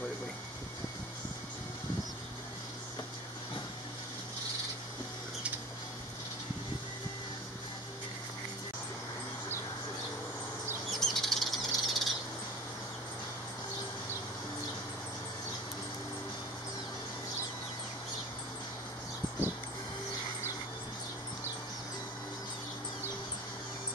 lately.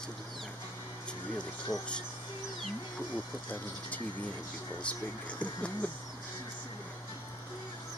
So it's really close. We'll put that on the TV and it'll be both big.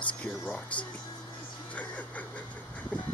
Scare Roxy.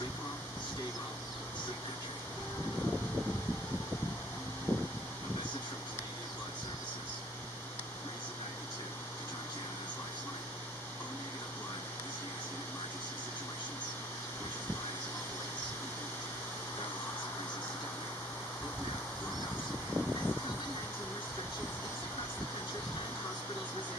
Sigma, Schema, Sigma.